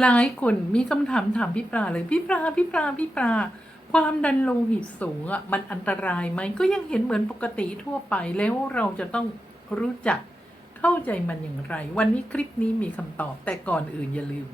หลายคนมีคำถามถามพี่ปลาเลยพี่ปลาพี่ปลาพี่ปลา ความดันโลหิตสูงอะมันอันตรายไหมก็ยังเห็นเหมือนปกติทั่วไปแล้วเราจะต้องรู้จักเข้าใจมันอย่างไร วันนี้คลิปนี้มีคำตอบแต่ก่อนอื่นอย่าลืม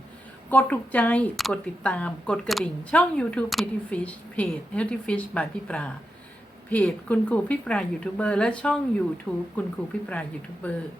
กดถูกใจกดติดตาม กดกระดิ่งช่อง YouTube Healthy Fish เพจ Healthy Fish by พี่ปลาเพจคุณครูพี่ปลายูทูบเบอร์และช่อง YouTube คุณครูพี่ปลายูทูบเบอร์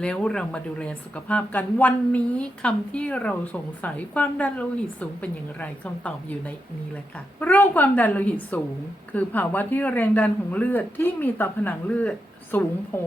แล้วเรามาดูแลสุขภาพกันวันนี้คำที่เราสงสัยความดันโลหิตสูงเป็นอย่างไรคำตอบอยู่ในนี้แหละค่ะ โรคความดันโลหิตสูง คือภาวะที่แรงดันของเลือดที่มีต่อผนังเลือดสูงพอ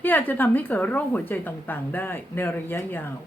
ที่อาจจะทำให้เกิดโรคหัวใจต่างๆ ได้ในระยะยาว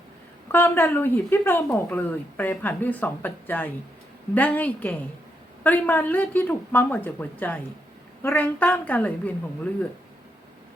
ความดันโลหิตพี่ปลาบอกเลย แปรผันด้วยสองปัจจัย ได้แก่ ปริมาณเลือดที่ถูกปั๊มออกจากหัวใจ แรงต้านการไหลเวียนของเลือด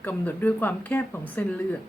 กำหนดด้วยความแคบของเส้นเลือด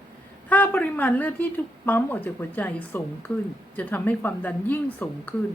ถ้าปริมาณเลือดที่ถูกปั๊มออกจากหัวใจสูงขึ้น จะทำให้ความดันยิ่งสูงขึ้น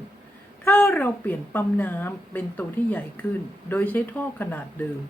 ถ้าเราเปลี่ยนปั๊มน้ำเป็นตัวที่ใหญ่ขึ้น โดยใช้ท่อขนาดเดิม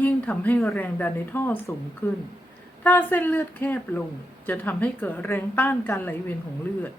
ยิ่งทำให้แรงดันในท่อสูงขึ้น ถ้าเส้นเลือดแคบลง จะทำให้เกิดแรงต้านการไหลเวียนของเลือด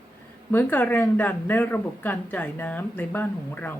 เหมือนกับแรงดันในระบบการจ่ายน้ำในบ้านของเรา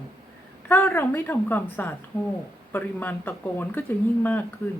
ถ้าเราไม่ทำความสะอาดท่อ ปริมาณตะโกนก็จะยิ่งมากขึ้น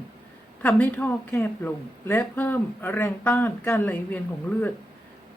ทำให้ท่อแคบลง และเพิ่มแรงต้านการไหลเวียนของเลือด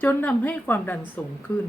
จนทำให้ความดันสูงขึ้น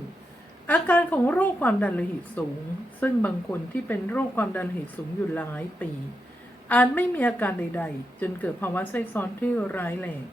อาการของโรคความดันโลหิตสูง ซึ่งบางคนที่เป็นโรคความดันโลหิตสูงอยู่หลายปี อาจไม่มีอาการใด ๆ จนเกิดภาวะแทรกซ้อนที่ร้ายแรง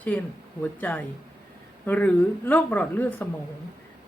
เช่น หัวใจ หรือโรคหลอดเลือดสมอง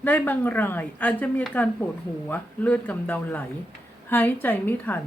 ในบางรายอาจจะมีอาการปวดหัว เลือดกำเดาไหล หายใจไม่ทัน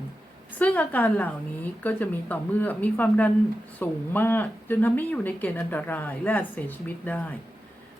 ซึ่งอาการเหล่านี้ก็จะมีต่อเมื่อมีความดันสูงมาก จนทำให้อยู่ในเกณฑ์อันตรายและอาจเสียชีวิตได้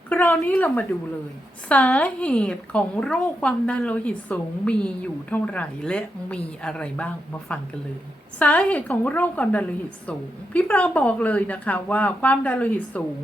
คราวนี้เรามาดูเลย สาเหตุของโรคความดันโลหิตสูงมีอยู่เท่าไหร่และมีอะไรบ้างมาฟังกันเลย สาเหตุของโรคความดันโลหิตสูง พี่ปลาบอกเลยนะคะว่าความดันโลหิตสูง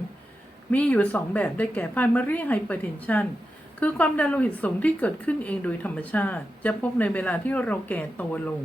มีอยู่สองแบบได้แก่ primary hypertension คือความดันโลหิตสูงที่เกิดขึ้นเองโดยธรรมชาติ จะพบในเวลาที่เราแก่ตัวลง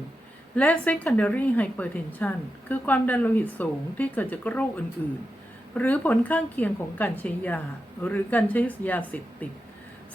และ secondary hypertension คือความดันโลหิตสูงที่เกิดจากโรคอื่น ๆ หรือผลข้างเคียงของการใช้ยา หรือการใช้ยาเสพติด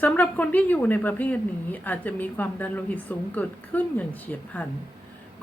สำหรับคนที่อยู่ในประเภทนี้อาจจะมีความดันโลหิตสูงเกิดขึ้นอย่างเฉียบพลัน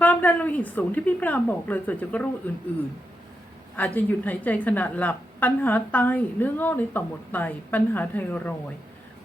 ความดันโลหิตสูงที่พี่ปราบอกเลยเกิดจากโรคอื่น ๆ อาจจะหยุดหายใจขณะหลับ ปัญหาไตเนื้องอกในต่อมหมดไต ปัญหาไทรอย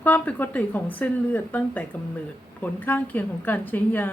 ความผิดปกติของเส้นเลือดตั้งแต่กำเนิด ผลข้างเคียงของการใช้ยา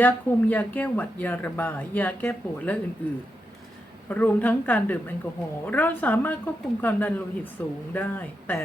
ยาคุมยาแก้หวัดยาระบายยาแก้ปวดและอื่นๆ รวมทั้งการดื่มแอลกอฮอล์เราสามารถควบคุมความดันโลหิตสูงได้ แต่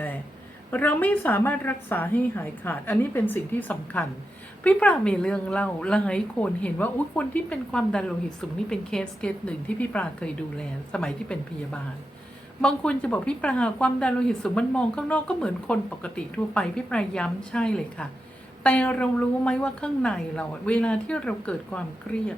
เราไม่สามารถรักษาให้หายขาด อันนี้เป็นสิ่งที่สำคัญ พี่ปรามีเรื่องเล่าหลายคนเห็นว่าอุ้ยคนที่เป็นความดันโลหิตสูงนี่เป็นเคสเคสหนึ่งที่พี่ปราเคยดูแลสมัยที่เป็นพยาบาล บางคนจะบอกพี่ปราความดันโลหิตสูงมันมองข้างนอกก็เหมือนคนปกติทั่วไปพี่ปราย้ำใช่เลยค่ะ แต่เรารู้ไหมว่าข้างในเราเวลาที่เราเกิดความเครียด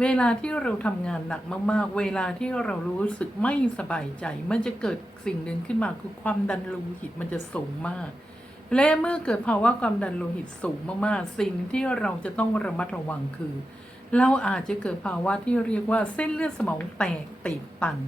เวลาที่เราทำงานหนักมากๆ เวลาที่เรารู้สึกไม่สบายใจ มันจะเกิดสิ่งหนึ่งขึ้นมาคือความดันโลหิตมันจะสูงมาก และเมื่อเกิดภาวะความดันโลหิตสูงมากๆ สิ่งที่เราจะต้องระมัดระวังคือ เราอาจจะเกิดภาวะที่เรียกว่าเส้นเลือดสมองแตกตีบตัน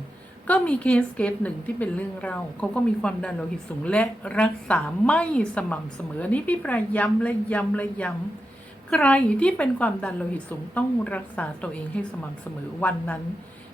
ก็มีเคสเคสหนึ่งที่เป็นเรื่องเล่าเขาก็มีความดันโลหิตสูงและรักษาไม่สม่ำเสมอนนี้พี่ปรายย้ำและย้ำและย้ำใครที่เป็นความดันโลหิตสูงต้องรักษาตัวเองให้สม่ำเสมอวันนั้น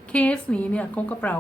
เคสนี้เนี่ยเขาก็เปล่า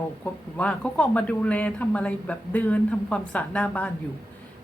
ว่าเขาก็มาดูแลทำอะไรแบบเดินทำความสะอาดหน้าบ้านอยู่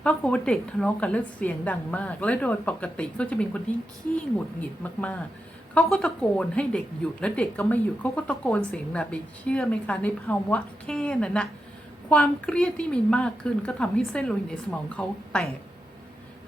ปรากฏว่าเด็กทะเลาะกันเลือเสียงดังมาก และโดยปกติก็จะเป็นคนที่ขี้หงุดหงิดมากๆ เขาก็ตะโกนให้เด็กหยุดและเด็กก็ไม่หยุดเขาก็ตะโกนเสียงแบบเชื่อไหมคะในภาวะแค่นั้นนะความเครียดที่มีมากขึ้นก็ทำให้เส้นโลหิตในสมองเขาแตก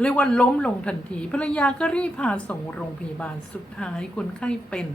เรียกว่าล้มลงทันทีภรรยาก็รีบพาส่งโรงพยาบาลสุดท้ายคนไข้เป็น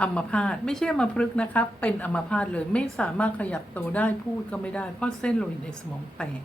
อัมพาตไม่ใช่อัมพฤกษ์นะครับ เป็นอัมพาตเลยไม่สามารถขยับตัวได้พูดก็ไม่ได้เพราะเส้นโลหิตในสมองแตก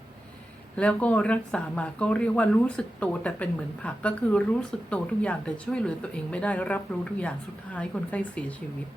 แล้วก็รักษามาก็เรียกว่ารู้สึกตัวแต่เป็นเหมือนผักก็คือรู้สึกตัวทุกอย่างแต่ช่วยเหลือตัวเองไม่ได้รับรู้ทุกอย่างสุดท้ายคนไข้เสียชีวิต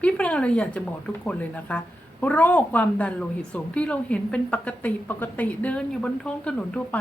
พี่ปราเลยอยากจะบอกทุกคนเลยนะคะ โรคความดันโลหิตสูงที่เราเห็นเป็นปกติปกติเดินอยู่บนท้องถนนทั่วไป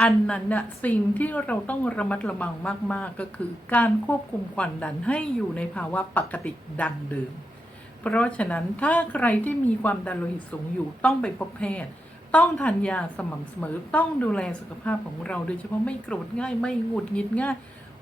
อันนั้นน่ะสิ่งที่เราต้องระมัดระวังมากๆ ก็คือ การควบคุมความดันให้อยู่ในภาวะปกติดังเดิม เพราะฉะนั้นถ้าใครที่มีความดันโลหิตสูงอยู่ต้องไปพบแพทย์ ต้องทานยาสม่ำเสมอ ต้องดูแลสุขภาพของเรา โดยเฉพาะไม่โกรธง่ายไม่หงุดหงิดง่าย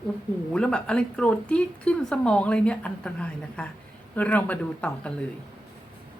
โอ้โหแล้วแบบอะไรโกรธที่ขึ้นสมองอะไรเนี่ยอันตรายนะคะ เรามาดูต่อกันเลย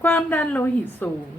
ความดันโลหิตสูง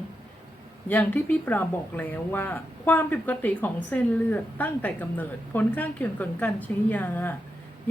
อย่างที่พี่ปราบอกแล้วว่า ความผิดปกติของเส้นเลือดตั้งแต่กำเนิด ผลข้างเคียงของการใช้ยา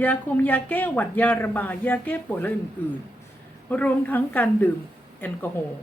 ยาคุมยาแก้หวัดยาระบายยาแก้ปวดและอื่นๆ รวมทั้งการดื่มแอลกอฮอล์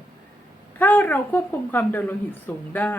ถ้าเราควบคุมความดันโลหิตสูงได้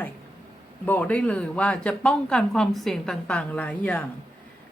บอกได้เลยว่าจะป้องกันความเสี่ยงต่างๆหลายอย่าง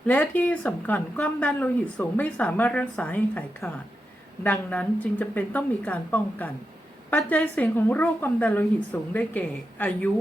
และที่สำคัญความดันโลหิตสูงไม่สามารถรักษาให้หายขาด ดังนั้นจึงจำเป็นต้องมีการป้องกัน ปัจจัยเสี่ยงของโรคความดันโลหิตสูงได้แก่ อายุ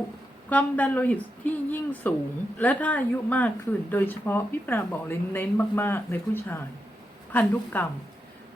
ความดันโลหิตที่ยิ่งสูง และถ้าอายุมากขึ้น โดยเฉพาะพี่ปราบอกเลยเน้นมากๆ ในผู้ชาย พันธุกรรม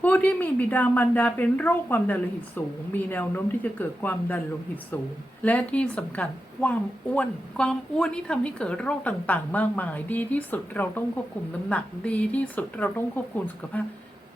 ผู้ที่มีบิดามารดาเป็นโรคความดันโลหิตสูง มีแนวโน้มที่จะเกิดความดันโลหิตสูง และที่สำคัญความอ้วน ความอ้วนนี่ทำให้เกิดโรคต่างๆ มากมาย ดีที่สุดเราต้องควบคุมน้ำหนัก ดีที่สุดเราต้องควบคุมสุขภาพ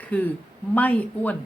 คือไม่อ้วน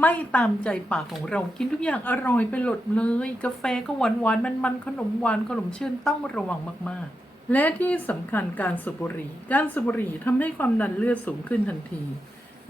ไม่ตามใจปากของเรากินทุกอย่างอร่อยไปหมดเลย กาแฟก็หวานหวานมันมันๆขนมหวานขนมชื่นต้องระวังมากๆ และที่สำคัญการสูบบุหรี่ การสูบบุหรี่ทำให้ความดันเลือดสูงขึ้นทันที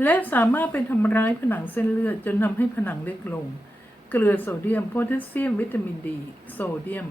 และสามารถเป็นทำร้ายผนังเส้นเลือดจนทำให้ผนังเล็กลง เกลือโซเดียมโพแทสเซียม วิตามินดี โซเดียม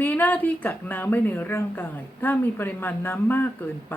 มีหน้าที่กักน้ำไว้ในร่างกาย ถ้ามีปริมาณน้ำมากเกินไป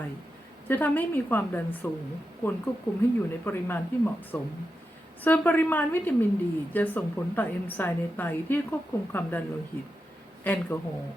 จะทำให้มีความดันสูง ควรควบคุมให้อยู่ในปริมาณที่เหมาะสม ส่วนปริมาณวิตามินดี จะส่งผลต่อเอนไซม์ในไตที่ควบคุมความดันโลหิต แอลกอฮอล์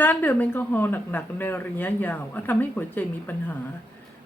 การดื่มแอลกอฮอล์หนักๆในระยะยาวอาจทำให้หัวใจมีปัญหา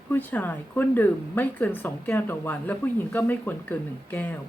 ผู้ชายควรดื่มไม่เกิน 2 แก้วต่อวัน และผู้หญิงก็ไม่ควรเกิน 1 แก้ว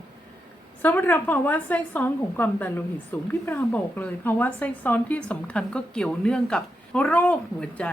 สำหรับภาวะแทรกซ้อนของความดันโลหิตสูงพี่ปราบอกเลยภาวะแทรกซ้อนที่สำคัญก็เกี่ยวเนื่องกับโรคหัวใจ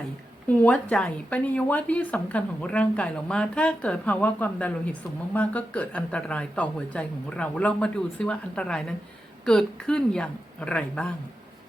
หัวใจเป็นอวัยวะที่สำคัญของร่างกายเรามาก ถ้าเกิดภาวะความดันโลหิตสูงมากๆ ก็เกิดอันตรายต่อหัวใจของเรา เรามาดูซิว่าอันตรายนั้น เกิดขึ้นอย่างไรบ้าง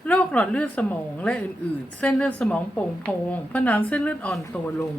โรคหลอดเลือดสมองและอื่นๆ เส้นเลือดสมองโป่งพองผนังเส้นเลือดอ่อนตัวลง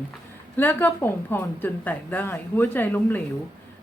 แล้วก็โป่งพองจนแตกได้ หัวใจล้มเหลว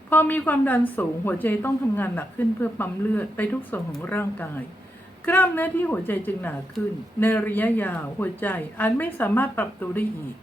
พอมีความดันสูงหัวใจต้องทำงานหนักขึ้นเพื่อปั๊มเลือดไปทุกส่วนของร่างกาย กล้ามเนื้อที่หัวใจจึงหนาขึ้น ในระยะยาวหัวใจอาจไม่สามารถปรับตัวได้อีก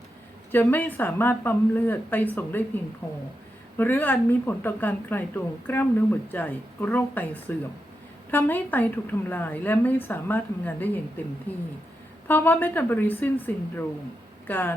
จะไม่สามารถปั๊มเลือดไปส่งได้เพียงพอ หรืออาจมีผลต่อการคลายตัวของกล้ามเนื้อหัวใจ โรคไตเสื่อมทำให้ไตถูกทำลายและไม่สามารถทำงานได้อย่างเต็มที่ภาวะเมตาบอลิซึมซินโดรม การ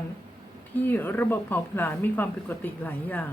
ที่ระบบเผาผลาญมีความผิดปกติหลายอย่าง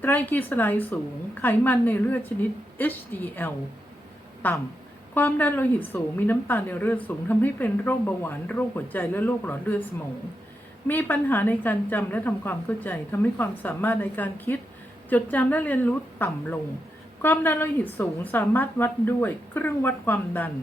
ไตรกลีเซอไรด์สูง ไขมันในเลือดชนิด HDL ต่ำ ความดันโลหิตสูง มีน้ำตาลในเลือดสูงทำให้เป็นโรคเบาหวาน โรคหัวใจ และโรคหลอดเลือดสมอง มีปัญหาในการจำและทำความเข้าใจทำให้ความสามารถในการคิด จดจำและเรียนรู้ต่ำลง ความดันโลหิตสูงสามารถวัดด้วยเครื่องวัดความดัน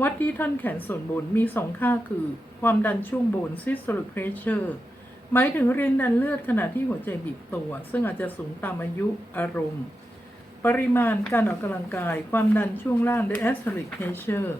วัดที่ท่อนแขนส่วนบนมีสองค่าคือ ความดันช่วงบน systolic pressure หมายถึงเรียนดันเลือดขณะที่หัวใจบีบตัว ซึ่งอาจจะสูงตามอายุอารมณ์ ปริมาณการออกกำลังกาย ความดันช่วงล่าง diastolic pressure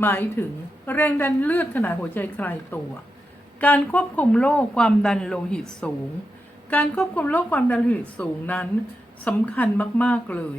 หมายถึงแรงดันเลือดขณะหัวใจคลายตัว การควบคุมโรคความดันโลหิตสูง การควบคุมโรคความดันโลหิตสูงนั้นสำคัญมากๆเลย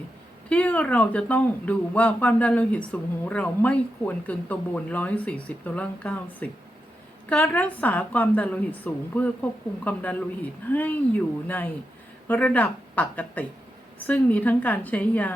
ที่เราจะต้องดูว่าความดันโลหิตสูงของเราไม่ควรเกินตัวบน140ตัวล่าง90 การรักษาความดันโลหิตสูงเพื่อควบคุมความดันโลหิตให้อยู่ในระดับปกติ ซึ่งมีทั้งการใช้ยา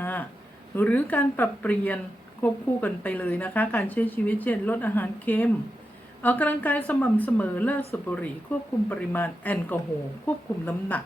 หรือการปรับเปลี่ยนควบคู่กันไปเลยนะคะ การใช้ชีวิตเช่นลดอาหารเค็มออกกำลังกายสม่ำเสมอเลิกสูบบุหรี่ควบคุมปริมาณแอลกอฮอล์ควบคุมน้ำหนัก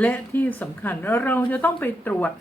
และที่สำคัญเราจะต้องไปตรวจ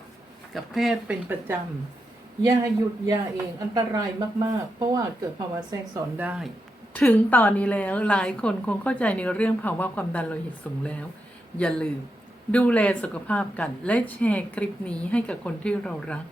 กับแพทย์เป็นประจำยาหยุดยาเองอันตรายมาก ๆ เพราะว่าเกิดภาวะแทรกซ้อนได้ ถึงตอนนี้แล้วหลายคนคงเข้าใจในเรื่องภาวะความดันโลหิตสูงแล้ว อย่าลืม ดูแลสุขภาพกัน และแชร์คลิปนี้ให้กับคนที่เรารัก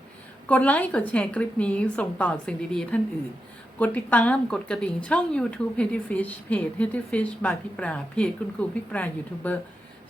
กดไลค์กดแชร์คลิปนี้ส่งต่อสิ่งดีๆ ท่านอื่น กดติดตามกดกระดิ่งช่อง YouTube h e a d y Fish เพจ h e a d y Fish by พี่ปราเพจคุณครูพี่ปรายูทูบเบอร์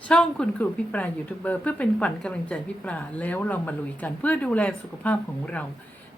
ช่องคุณครูพี่ปรายูทูบเบอร์เพื่อเป็นขวัญกำลังใจพี่ปราแล้วเรามาลุยกัน เพื่อดูแลสุขภาพของเรา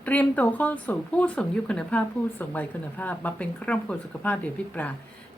เตรียมตัวเข้าสู่ผู้สูงอายุคุณภาพผู้สูงวัยคุณภาพ มาเป็นครอบครัวสุขภาพเดี๋ยวพี่ปลา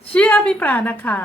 เชื่อพี่ปลานะคะ